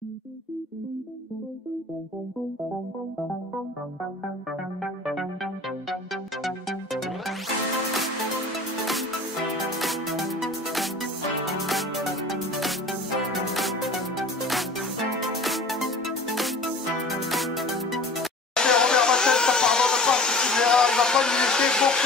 beaucoup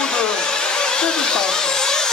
de, de distance.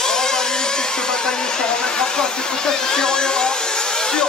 On va lui laisser se batailler, se remettre en et peut-être qu'il reviendra sur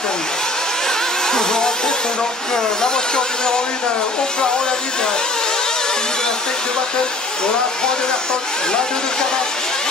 Toujours en course, donc euh, la voiture numéro 1 euh, au Claron, la ligne la 5 de Mattel, de la 3 de Verton, la 2 de Canas,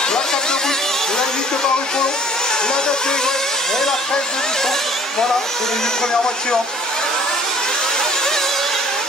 la 4 de Bouche, la 8 de Barupolo, la 9 de Higuet et la 13 de Nissan. Voilà, c'est les 8 premières voitures.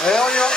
Et on y va.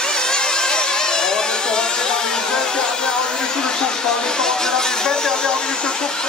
On est rentré dans les 20 dernières minutes de course. On est rentré dans les 20 dernières minutes de course.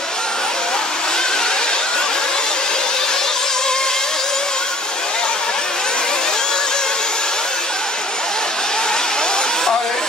Allez,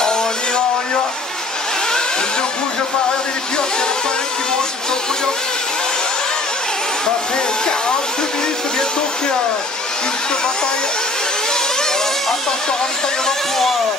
on y va, on y va. Ne bouge pas, regardez les pilotes, il y a qui monte sur le podium. Fait 40 minutes bientôt qu'ils se bataillent. Attention, ravitaillement pour, euh,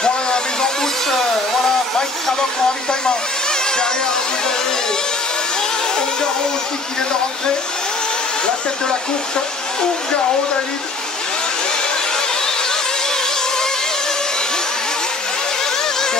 pour la maison. Euh, voilà, Mike Craddock en ravitaillement. Derrière, vous avez Ungaro aussi qui vient de rentrer. La tête de la course, Ungaro David.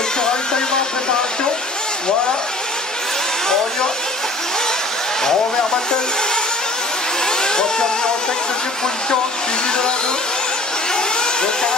Quelques ravitaillements en préparation. Voilà. On y va. Robert Mattel. Voiture numéro 5, deuxième position, suivi de la 2. Le 15.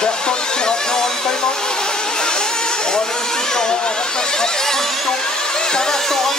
Berton qui rentre en ravitaillement. On va le laisser sur la position. Calas en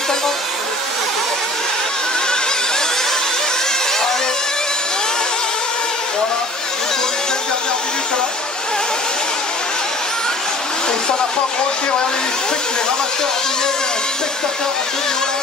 Et ça n'a pas branché, regardez les les ramasseurs deviennent spectateurs à ce niveau-là.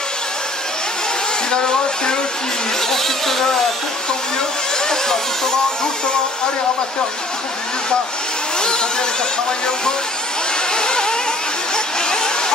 Finalement, c'est eux qui profitent de la course au mieux. Hop là, doucement, doucement. Allez, ramasseurs, il faut que ça. Il faut bien les faire travailler un peu.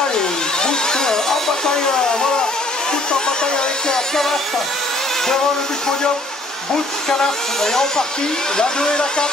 Allez, Boost en bataille, euh, voilà. Boost en bataille avec euh, Calas devant le but podium. Boost, Calas, d'ailleurs en partie. La 2 et la 4.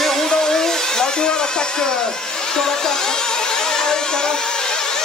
Pérou d'en haut. La 2 à l'attaque sur la 4.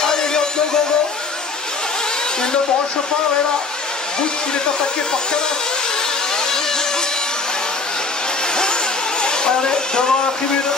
Allez, Léon, go, go, go. Il ne branche pas, mais là, il est attaqué par Calas. Allez, devant la tribune.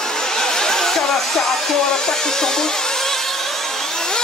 Calas Carrasco à l'attaque sur Boost.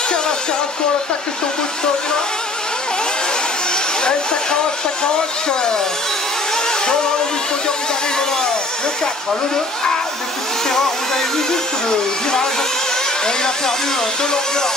Calas Carrasco à l'attaque sur Boost, on y va. Et ça crache, ça. Devant le. Le 4, le 2. Ah, une petite erreur, vous avez vu juste. Il a perdu de longueur.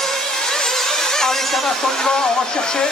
On y va, on va chercher.